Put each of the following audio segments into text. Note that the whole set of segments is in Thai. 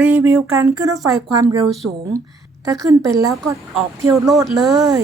รีวิวการขึ้นรถไฟความเร็วสูง ถ้าขึ้นเป็นแล้วก็ออกเที่ยวโลดเลย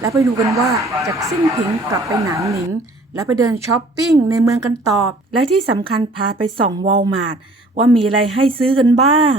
แล้วไปดูกันว่าจากซิ่งผิงกลับไปหนานหนิง แล้วไปเดินช้อปปิ้งในเมืองกันต่อและที่สำคัญพาไปส่องวอลมาร์ทว่ามีอะไรให้ซื้อกันบ้าง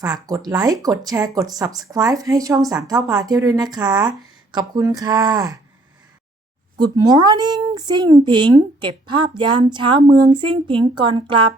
ฝากกดไลค์ กดแชร์ กด subscribe ให้ช่องสามเท่าพาเที่ยวด้วยนะคะ ขอบคุณค่ะ Good morning ซิ่งผิง เก็บภาพยามเช้าเมืองซิ่งผิงก่อนกลับ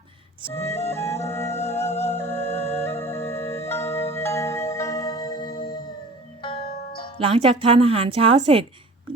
หลังจากทานอาหารเช้าเสร็จ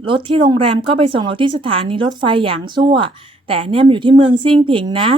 รถที่โรงแรมก็ไปส่งเราที่สถานีรถไฟหยางซั่ว แต่เนี่ยมันอยู่ที่เมืองซิ่งผิงนะ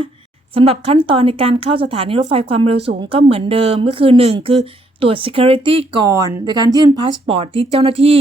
สำหรับขั้นตอนในการเข้าสถานีรถไฟความเร็วสูงก็เหมือนเดิมก็คือ 1 คือตรวจ security ก่อน โดยการยื่นพาสปอร์ตที่เจ้าหน้าที่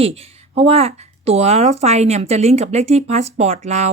เพราะว่าตั๋วรถไฟเนี่ยมันจะลิงก์กับเลขที่พาสปอร์ตเรา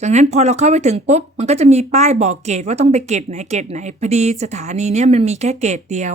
จากนั้นพอเราเข้าไปถึงปุ๊บ มันก็จะมีป้ายบอกเกตว่าต้องไปเกตไหนเกตไหนพอดีสถานีเนี่ยมันมีแค่เกตเดียว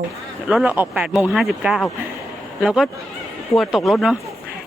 รถเราออก8ปดโมงห้าสิบเก้าเราก็ กลัวตกรถเนาะ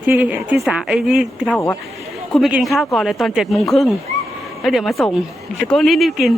ที่ที่สาไอ้ที่ที่พาบอกว่า คุณไปกินข้าวก่อนเลยตอนเจ็ดโมงครึ่งแล้วเดี๋ยวมาส่งก็รีบรีบกิน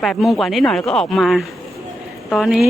แปดโมงกว่านิดหน่อยแล้วก็ออกมา ตอนนี้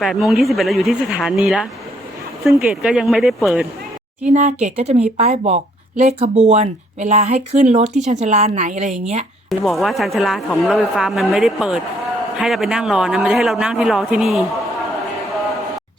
แปดโมงยี่สิบเอ็ดเราอยู่ที่สถานีแล้วซึ่งเกตก็ยังไม่ได้เปิด ที่หน้าเกตก็จะมีป้ายบอกเลขขบวน เวลาให้ขึ้นรถที่ชันชาลาไหนอะไรอย่างเงี้ยบอกว่าชันชาลาของรถไฟฟ้ามันไม่ได้เปิด ให้เราไปนั่งรอนะมันจะให้เรานั่งที่รอที่นี่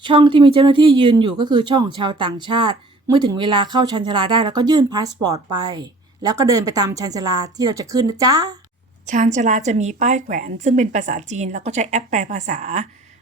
ช่องที่มีเจ้าหน้าที่ยืนอยู่ก็คือช่องของชาวต่างชาติ เมื่อถึงเวลาเข้าชันชาลาได้แล้วก็ยื่นพาสปอร์ตไป แล้วก็เดินไปตามชันชาลาที่เราจะขึ้นนะจ๊ะชันชาลาจะมีป้ายแขวน ซึ่งเป็นภาษาจีนแล้วก็ใช้แอปแปลภาษา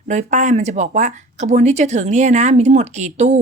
โดยป้ายมันจะบอกว่าขบวนที่จะถึงเนี่ยนะ มีทั้งหมดกี่ตู้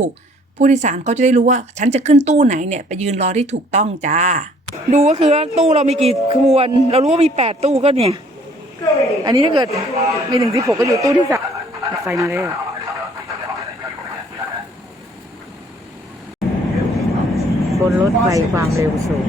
ผู้โดยสารก็จะได้รู้ว่าฉันจะขึ้นตู้ไหนเนี่ยไปยืนรอที่ถูกต้องจ้า ดูก็คือว่าตู้เรามีกี่ขบวน เรารู้ว่ามีแปดตู้ก็เนี่ย อันนี้ถ้าเกิดมีหนึ่งสิบหกก็อยู่ตู้ที่สามไฟมาแล้ว บนรถไฟความเร็วสูง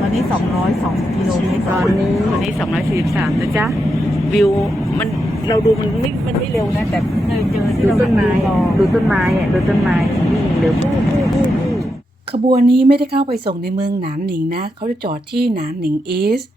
ตอนนี้ 202กิโลเมตรตอนนี้ตอนนี้ 243 นะจ๊ะ วิวมันเราดูมันไม่ มันไม่เร็วนะ แต่เจอเจอที่ดูเราต้นไม้รอดูต้นไม้อะดูต้นไม้วิ่งเร็วปู้ปู้ปู้ปู้ขบวนนี้ไม่ได้เข้าไปส่งในเมืองหนานหนิงนะ เขาจะจอดที่หนานหนิงอีสต์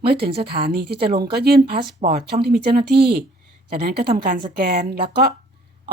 เมื่อถึงสถานีที่จะลงก็ยื่นพาสปอร์ตช่องที่มีเจ้าหน้าที่ จากนั้นก็ทำการสแกนแล้วก็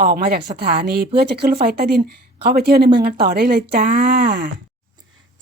ออกมาจากสถานีเพื่อจะขึ้นรถไฟใต้ดิน เข้าไปเที่ยวในเมืองกันต่อได้เลยจ้า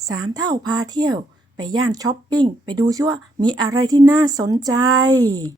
สามเท่าพาเที่ยวไปย่านช้อปปิ้ง ไปดูซิว่ามีอะไรที่น่าสนใจ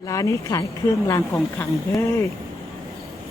ร้านนี้ขายเครื่องรางของขลังเฮ้ย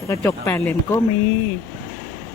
กระจกแปดเหลี่ยมก็มี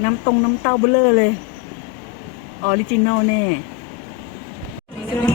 น้ำตรงน้ำเต้าเบลเลอร์เลย ออริจินอลแน่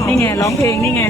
นี่ไงร้องเพลงนี่ไง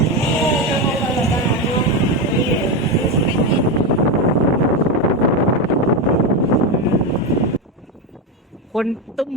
คนตุ้ม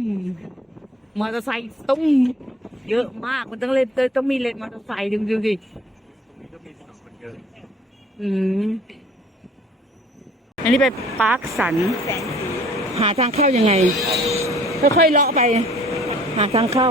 มอเตอร์ไซค์ตุ้มเยอะมากมันต้องเล่นต้องมีเลนมอเตอร์ไซค์ดูดูดิอืมอันนี้ไปปาร์คสัน หาทางเข้ายังไงค่อยๆเลาะไป หาทางเข้า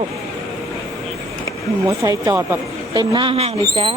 มอเตอร์ไซค์จอดแบบเต็มหน้าห้างเลยจ้า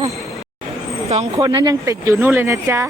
สองคนนั้นยังติดอยู่นู่นเลยนะจ๊ะ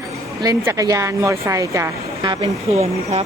เล่นจักรยานมอเตอร์ไซค์จ้ะมาเป็นเพื่อนครับ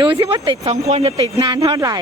ดูสิว่าติดสองคนจะติดนานเท่าไหร่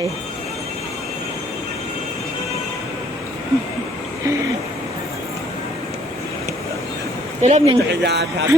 จะเริ่มยังจักรยานครับ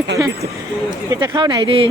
จะจะเข้าไหนดี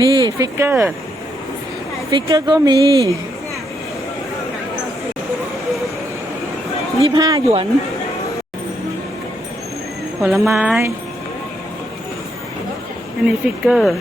นี่ฟิกเกอร์ ฟิกเกอร์ก็มียี่ห้าหยวน ผลไม้ อันนี้ฟิกเกอร์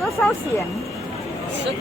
ก็เศร้าเสียง ซื้อ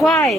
ควาย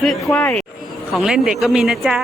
ซื้อควาย ของเล่นเด็กก็มีนะจ๊ะ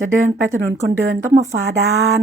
จะเดินไปถนนคนเดินต้องมาฝ่าดาน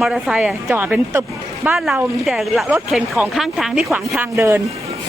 มอเตอร์ไซค์อะ จอดเป็นตึบบ้านเรามีแต่รถเข็นของข้างทางที่ขวางทางเดิน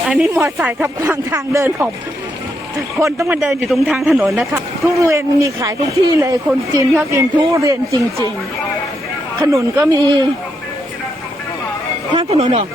อันนี้มอเตอร์ไซค์ครับขวางทางเดินของคนต้องมาเดินอยู่ตรงทางถนนนะครับ ทุเรียนมีขายทุกที่เลย คนจีนชอบกินทุเรียนจริง ๆ ขนุนก็มีข้างถนนเหรอ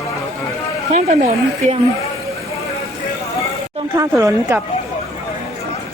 ข้างถนนเตรียม ต้องข้ามถนนกับ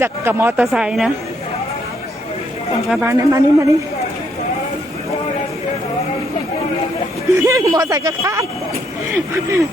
จากกับมอเตอร์ไซค์นะของกระบะเนี่มานี่มานี่มอเตอร์ไซค์ก็ข้าม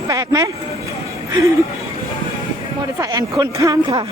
แปลกไหมมอเตอร์ไซค์แอนคนข้ามค่ะ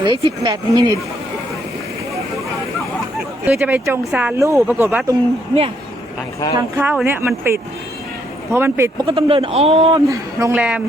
หลือสิบแปดมินิทคือจะไปจงซานลู่ปรากฏว่าตรงเนี่ยทางเข้าทางเข้าเนี่ยมันปิดพอมันปิดปุ๊บก็ต้องเดินอ้อมโรงแรม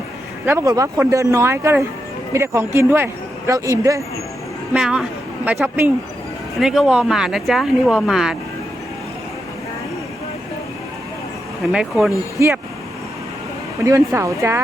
แล้วปรากฏว่าคนเดินน้อยก็เลยมีแต่ของกินด้วย เราอิ่มด้วยแมวอะมาช้อปปิ้งอันนี้ก็วอลมาร์ทนะจ๊ะนี่วอลมาร์ทเห็นไหมคนเทียบ วันนี้วันเสาร์จ้า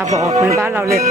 าบอดเหมือนบ้านเราเลย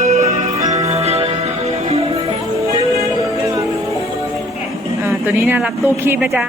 อ่าตัวนี้น่ารักตู้คีบนะจ๊ะ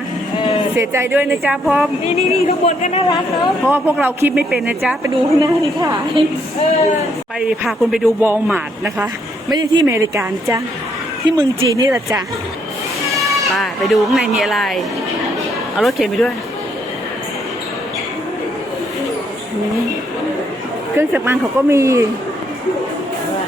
เสียใจด้วยนะจ๊ะเพราะนี่นี่นี่ข้างบนก็น่ารักเนาะเพราะว่าพวกเราคีบไม่เป็นนะจ๊ะไปดูข้างหน้าดีค่ะไปพาคุณไปดูวอลมาร์ทนะคะ ไม่ใช่ที่อเมริกานะจ๊ะที่เมืองจีนนี่แหละจ้ะไปไปดูข้างในมีอะไร เอารถเข็นไปด้วยนี่เครื่องสำอางเขาก็มี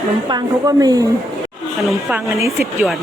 ขนมปังเขาก็มีขนมปังอันนี้สิบหยวน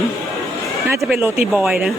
น่าจะเป็นโรตีบอยนะ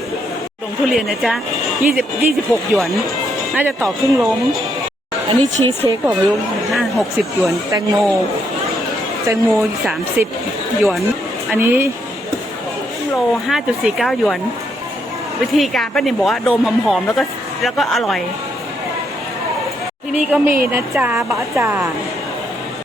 ลงทุเรียนนะจ๊ะยี่สิบยี่สิบหกหยวน น่าจะต่อครึ่งล้ม อันนี้ชีสเค้กเปล่าไม่รู้ห้าหกสิบหยวน แตงโม แตงโมสามสิบหยวน อันนี้ครึ่งโลห้าจุดสี่เก้าหยวน วิธีการป้านิ่มบอกว่า โดมหอมๆ แล้วก็แล้วก็อร่อย ที่นี่ก็มีนะจ๊ะบะจ่า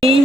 นี่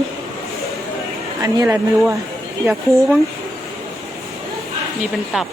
อันนี้อะไรไม่รู้อะยาคูมั้งมีเป็นตับ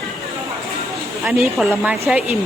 อันนี้ผลไม้แช่อิ่ม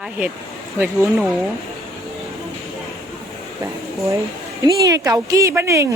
ปลาเห็ดเผือกหูหนูแปะกล้วยนี่ไงเกากี้ป้าเน่ง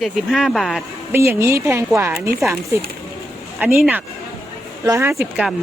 เจ็ดสิบห้าบาท เป็นอย่างนี้แพงกว่าอันนี้สามสิบ อันนี้หนักร้อยห้าสิบกรัม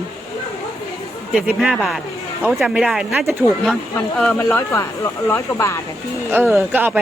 เจ็ดสิบห้าบาทเขาจำไม่ได้ น่าจะถูกมั้งมันเออ มันร้อยกว่าร้อยกว่าบาทอะที่ เออ ก็เอาไป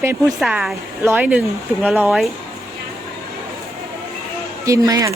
เป็นพุทราร้อยหนึ่งถุงละร้อยกินไหมอะ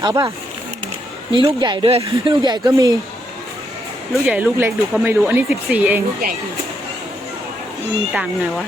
เอาป่ะ มีลูกใหญ่ด้วย ลูกใหญ่ก็มี ลูกใหญ่ลูกเล็กดูเขาไม่รู้ อันนี้สิบสี่เอง ลูกใหญ่ทีมีตังไงวะ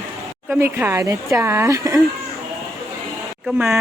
ก็มีขายนะจ๊ะ ก็มา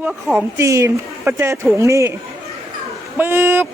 พวกของจีนพอเจอถุงนี่ปึ๊บ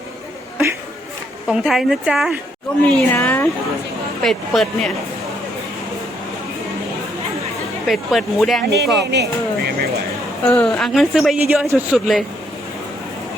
ของไทยนะจ๊ะ ก็มีนะ เป็ดเปิดเนี่ย เป็ดเปิดหมูแดงหมูนี่กรอนี่บนี่ไม่งั้นไม่ไหวเอออะงั้นซื้อไปเยอะๆให้สุดๆเลย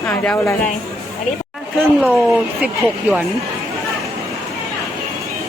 อ่าเดเอาอะไรอะไรอันนี้ครึ่งโลสิบหกหยวน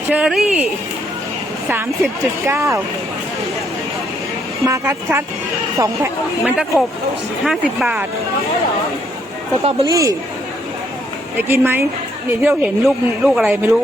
เชอรี่สามสิบจุดเก้ามาคัดคัดสองแผ่นมันตะขบห้าสิบบาท สตรอเบอรี่จะกินไหม นี่ที่เราเห็นลูกลูกอะไรไม่รู้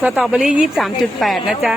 สตรอเบอรี่ยี่สามจุดแปดนะจ๊ะ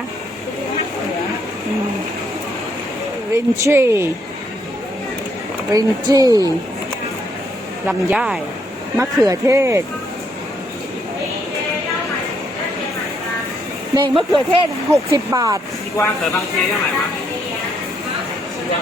รินจีรินจีลำไยมะเขือเทศเน่งมะเขือเทศหกสิบบาทที่กว้างเสือบางเทยังไงมั้ง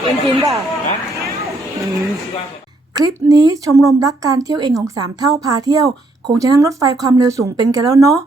เป็นกินป่ะนะอืมที่กว้างค ลิปนี้ชมรมรักการเที่ยวเองของสามเท่าพาเที่ยว คงจะนั่งรถไฟความเร็วสูงเป็นกันแล้วเนาะ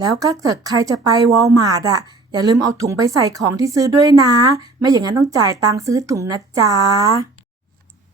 แล้วก็เกิดใครจะไปวอลมาร์ทอะอย่าลืมเอาถุงไปใส่ของที่ซื้อด้วยนะ ไม่อย่างนั้นต้องจ่ายตังค์ซื้อถุงนะจ๊ะ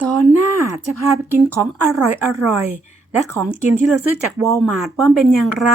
ตอนหน้าจะพาไปกินของอร่อยๆและของกินที่เราซื้อจากวอลมาร์ทว่าเป็นอย่างไร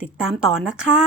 ติดตามต่อนะคะ